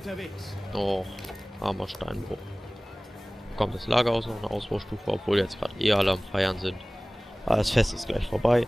unterwegs. Oh, armer Steinbruch. Kommt das Lagerhaus noch eine Ausbaustufe, obwohl jetzt gerade eh alle am Feiern sind. Aber das Fest ist gleich vorbei.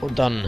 Und dann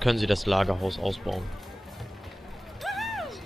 können sie das Lagerhaus ausbauen.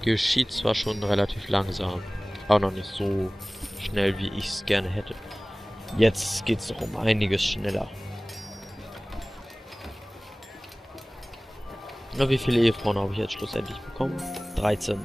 Geschieht zwar schon relativ langsam, aber noch nicht so schnell, wie ich es gerne hätte. Jetzt geht es doch um einiges schneller. Na, wie viele Ehefrauen habe ich jetzt schlussendlich bekommen? 13.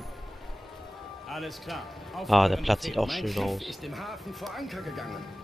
Alles klar. Ah, der Platz sieht auch schön aus.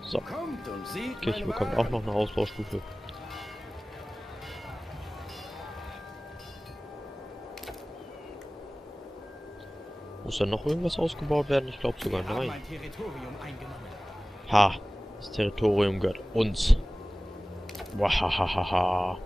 So. Kirche bekommt Waren. auch noch eine Ausbaustufe. Muss da noch irgendwas ausgebaut werden? Ich glaube sogar nein. Ha! Das Territorium gehört uns. Wahahaha.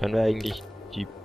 Können wir eigentlich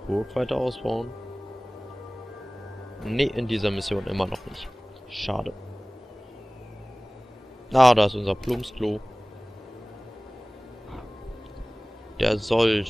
Burg weiter ausbauen? Nee, in dieser Mission immer noch nicht. Schade. Ah, da ist unser Plumpsklo. Der Sold.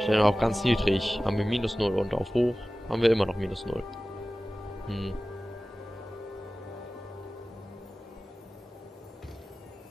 Stellen wir auf ganz niedrig. Haben wir minus 0 und auf hoch haben wir immer noch minus 0. Hm.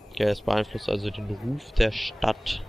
Okay, es beeinflusst also den Ruf der Stadt.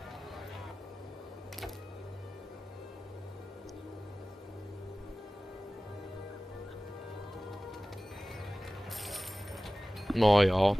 Naja.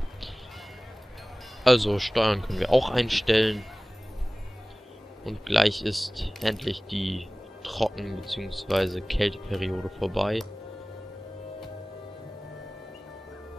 Also Steuern können wir auch einstellen. Und gleich ist endlich die Trocken- bzw. Kälteperiode vorbei.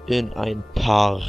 In ein paar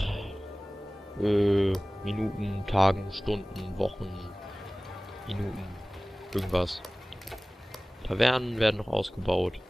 äh, Minuten, Tagen, Stunden, Wochen, Minuten, irgendwas. Tavernen werden noch ausgebaut.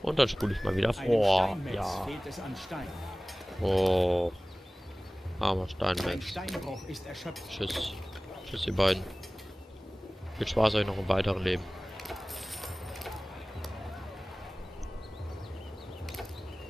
Und dann spule ich mal wieder vor. Ja. Oh. Armer Ein Steinmetz. Tschüss. Tschüss, ihr beiden. Viel Spaß euch noch im weiteren Leben.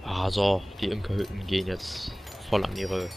Ah, so. Die Imkerhütten gehen jetzt voll an ihre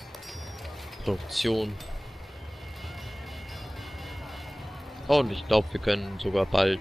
Produktion. Oh, und ich glaube, wir können sogar bald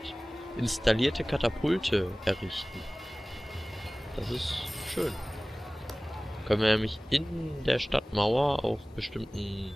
installierte Katapulte errichten. Das ist schön. Können wir nämlich in der Stadtmauer auf bestimmten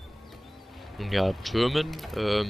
ja, Türmen ähm,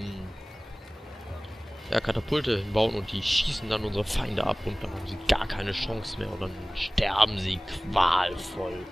ja, Katapulte hinbauen und die schießen dann unsere Feinde ab und dann haben sie gar keine Chance mehr und dann sterben sie qualvoll.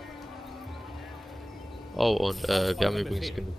Oh, und äh, wir haben übrigens genug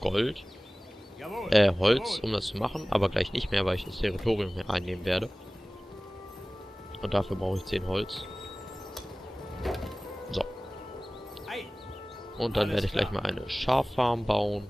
Gold, äh, Holz, um das zu machen, aber gleich nicht mehr, weil ich das Territorium hier einnehmen werde. Und dafür brauche ich 10 Holz. Und dann werde ich gleich mal eine Schaffarm bauen.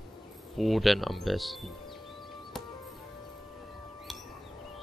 Wo denn am besten?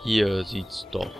Hier sieht's doch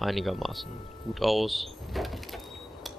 einigermaßen gut aus.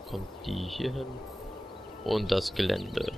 Kommt die hier hin. Und das Gelände.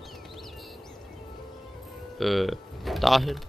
Äh, dahin.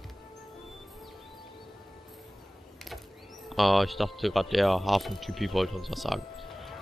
Ah, ich dachte gerade, der Hafentypi wollte uns was sagen.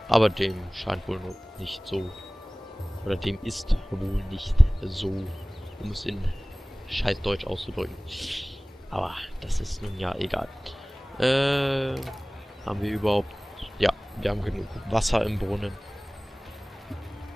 Aber dem scheint wohl nicht so oder dem ist wohl nicht so, um es in scheiß Deutsch auszudrücken. Aber das ist nun ja egal. Äh, haben wir überhaupt... Ja, wir haben genug Wasser im Brunnen.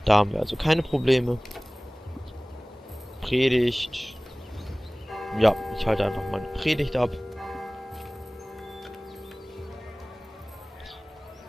Da haben wir also keine Probleme. Predigt. Ja, ich halte einfach meine Predigt ab.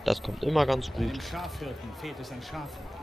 Das kommt immer ganz gut. Einem Schafhirten fehlt es an Schafen.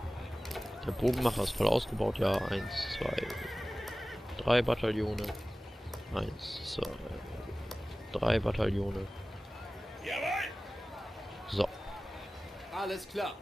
Der Bogenmacher ist voll ausgebaut, ja. Eins, zwei, drei Bataillone. Eins, zwei, drei Bataillone. So, Alles klar.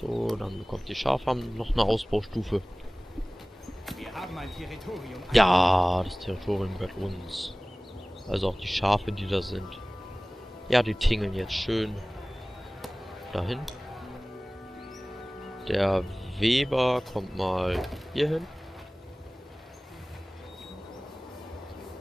so, dann bekommt die Schaffarm noch eine Ausbaustufe. Wir haben ein Territorium. Ja, das Territorium gehört uns. Also auch die Schafe, die da sind. Ja, die tingeln jetzt schön dahin. Der Weber kommt mal hier hin.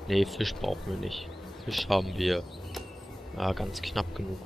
Nee, Fisch brauchen wir nicht. Fisch haben wir ja, ganz knapp genug.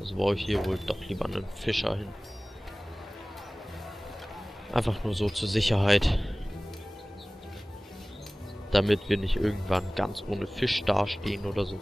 Also baue ich hier wohl doch lieber einen Fischer hin. Einfach nur so zur Sicherheit. Damit wir nicht irgendwann ganz ohne Fisch dastehen oder so.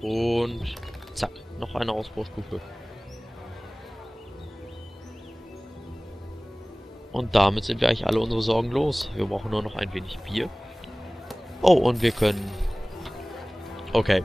Und zack, noch eine Ausbaustufe. Und damit sind wir eigentlich alle unsere Sorgen los. Wir brauchen nur noch ein wenig Bier. Oh, und wir können... Okay.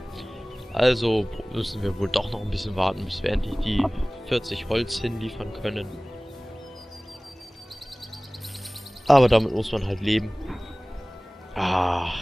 Also müssen wir wohl doch noch ein bisschen warten, bis wir endlich die 40 Holz hinliefern können. Aber damit muss man halt leben. Ah.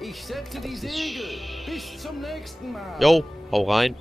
Ich setze die Segel. Bis zum nächsten Mal. Jo, hau rein.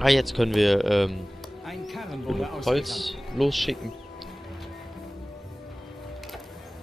Ah, jetzt können wir ähm. Holz losschicken.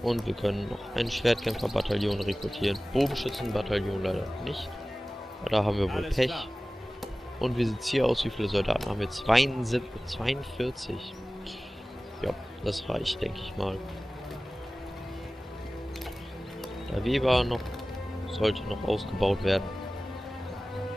Und wir können noch ein Schwertkämpferbataillon rekrutieren. Bogenschützenbataillon leider nicht. Aber Da haben wir wohl Alles Pech. klar. Und wie sieht's hier aus? Wie viele Soldaten haben wir? 72, 42. Ja, das reicht, denke ich mal. Der Weber noch sollte noch ausgebaut werden.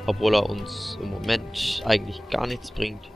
Obwohl er uns im Moment eigentlich gar nichts bringt.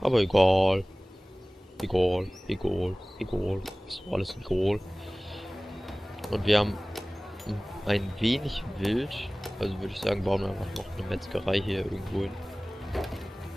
Aber egal. Egal, egal, egal. Ist alles egal. Und wir haben ein wenig wild. Also würde ich sagen, bauen wir einfach noch eine Metzgerei hier irgendwo hin.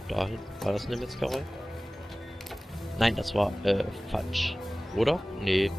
Dahin. War das eine Metzgerei? Nein, das war äh, falsch. Oder? Nee.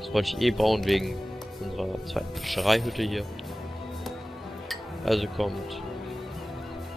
Das wollte ich eh bauen wegen unserer zweiten Fischereihütte hier. Also kommt.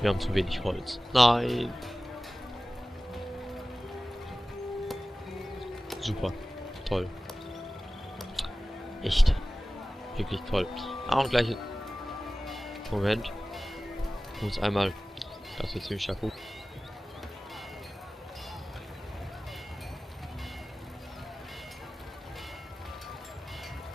Wir haben zu wenig Holz. Nein. Super. Toll. Echt. Wirklich toll. Ah, und gleich. Moment. Ich muss einmal. Das wird ziemlich stark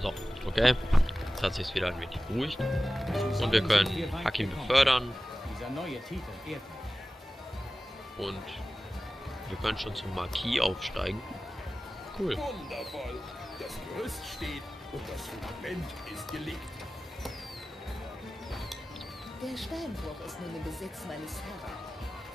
So, okay. Jetzt hat sich wieder ein wenig beruhigt. Und wir können Hakim befördern. Dieser neue Titel ehrt mich. Und wir können schon zum Marquis aufsteigen. Cool. Wundervoll. Das Gerüst steht und das Fundament ist gelegt. Der Steinbruch ist nun im Besitz meines Herrn.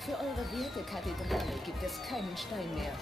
Für eure werte Kathedrale gibt es keinen Stein mehr.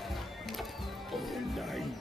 Oh nein.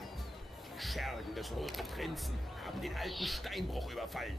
Schergen des Roten Prinzen haben den alten Steinbruch überfallen.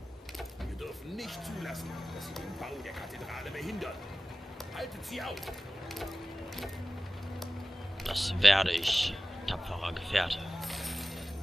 Wir dürfen nicht zulassen, dass sie den Bau der Kathedrale behindern. Haltet sie auf. Das werde ich, tapferer Gefährte.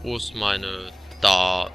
Wo ist meine... Da...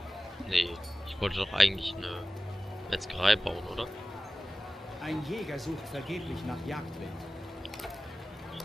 Nee, ich wollte doch eigentlich eine Metzgerei bauen, oder? Ein Jäger sucht vergeblich nach Jagdwild.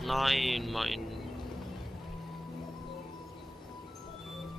Nein, mein...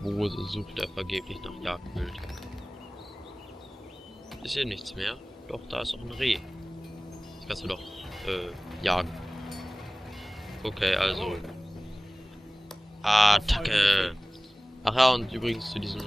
Wo sucht er vergeblich nach Jagdwild? Ist hier nichts mehr? Doch, da ist auch ein Reh. Kannst du doch, äh, jagen. Okay, also... Attacke! Ach ja, und übrigens zu diesem...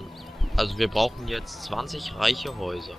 Also wir brauchen jetzt 20 reiche Häuser.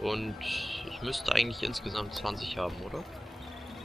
Und ich müsste eigentlich insgesamt 20 haben, oder?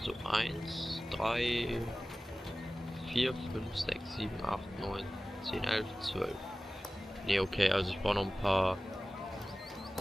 So 1, 3, 4, 5, 6, 7, 8, 9, 10, 11, 12. Ne, okay, also ich brauche noch ein paar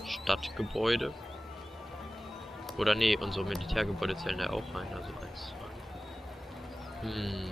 Stadtgebäude. Oder nee, unsere Militärgebäude zählen da auch rein, also 1, 2. Hm.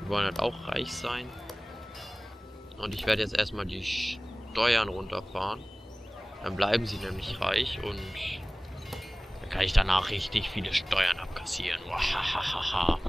Wir wollen halt auch reich sein. Und ich werde jetzt erstmal die Steuern runterfahren. Dann bleiben sie nämlich reich und kann ich danach richtig viele Steuern abkassieren. Wahahaha.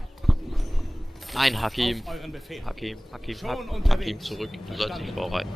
Nein, Hakim. Hakim, Hakim, Hakim. Hakim zurück. Du sollst nicht vorreiten.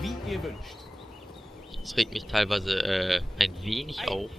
Wie ihr wünscht. Das regt mich teilweise äh, ein wenig auf.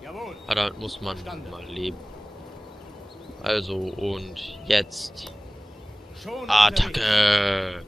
Jawohl. Aber damit muss man mal leben. Also, und jetzt. Attacke!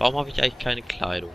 Warum habe ich eigentlich keine Kleidung?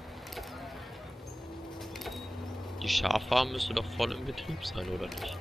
Die Schaffarm müsste doch voll im Betrieb sein, oder nicht?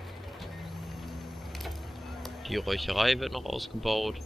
Die Räucherei wird noch ausgebaut.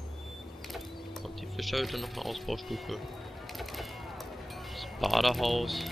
Kommt die Fischerhütte noch eine Ausbaustufe. Das Badehaus.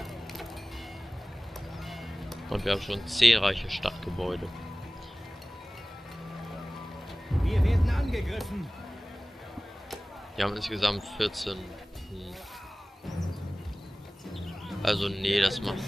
Und wir haben schon zehn reiche Stadtgebäude. Wir werden angegriffen. Wir haben insgesamt 14 Hm. Also nee, das macht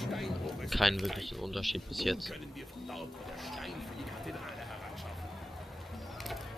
keinen wirklichen Unterschied bis jetzt. können wir von dort wieder Stein für die Kathedrale heranschaffen.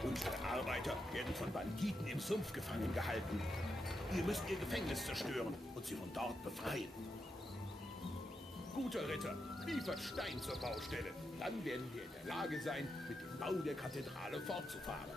Unsere Arbeiter werden von Banditen im Sumpf gefangen gehalten. Ihr müsst ihr Gefängnis zerstören und sie von dort befreien. Guter Ritter, liefert Stein zur Baustelle. Dann werden wir in der Lage sein, mit dem Bau der Kathedrale fortzufahren.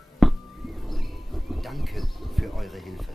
Danke für eure Hilfe.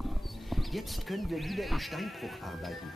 Jetzt können wir wieder im Steinbruch arbeiten.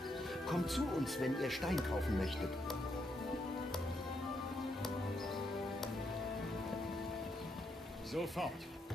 Kommt zu uns, wenn ihr Stein kaufen möchtet. Sofort.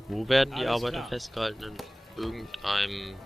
Wo werden die Alles Arbeiter klar. festgehalten? In irgendeinem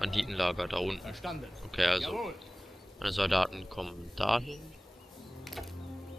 Banditenlager da unten. Verstanden. Okay, also Jawohl. meine Soldaten kommen dahin.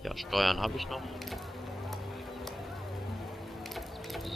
Ja, Steuern habe ich noch.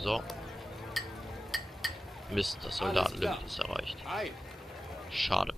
So. Mist, das Soldatenlimit ist erreicht. Ei. Schade.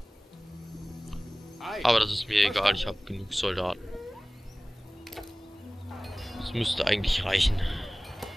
Aber das ist mir egal, ich habe genug Soldaten. Das müsste eigentlich reichen.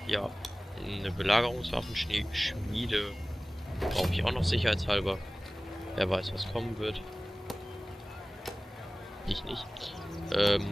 Ja, eine Belagerungswaffenschmiede brauche ich auch noch sicherheitshalber. Wer weiß, was kommen wird. Ich nicht. Ähm,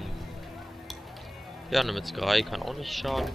ja, eine Metzgerei kann auch nicht schaden.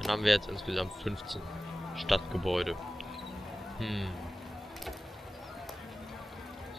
Dann haben wir jetzt insgesamt 15 Stadtgebäude. Hm.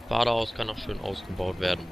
Badehaus kann noch schön ausgebaut werden.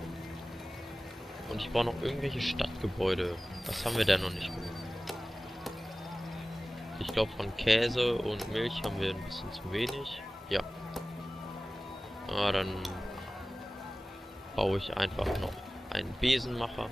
Und ich brauche noch irgendwelche Stadtgebäude. Was haben wir denn noch nicht gemacht? Ich glaube von Käse und Milch haben wir ein bisschen zu wenig. Ja. Ah, dann baue ich einfach noch einen Besenmacher.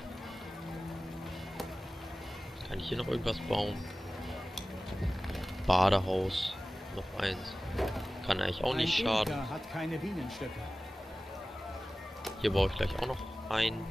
Kann ich hier noch irgendwas bauen? Badehaus. Noch eins. Kann eigentlich auch nicht ein schaden. Imker hat keine Bienenstöcke. Hier baue ich gleich auch noch ein.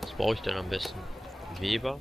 Was baue ich denn am besten? Weber?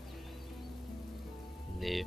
Nee.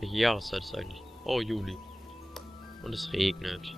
Welche Jahreszeit ist eigentlich? Oh, Juli. Und es regnet.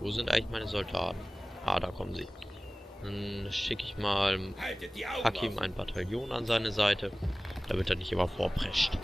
Wo sind eigentlich meine Soldaten? Ah, da kommen sie. Dann schicke ich mal Hakim ein Bataillon an seine Seite, damit er nicht immer vorprescht.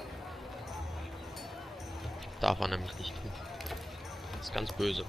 Darf er nämlich nicht tun. Das ist ganz böse.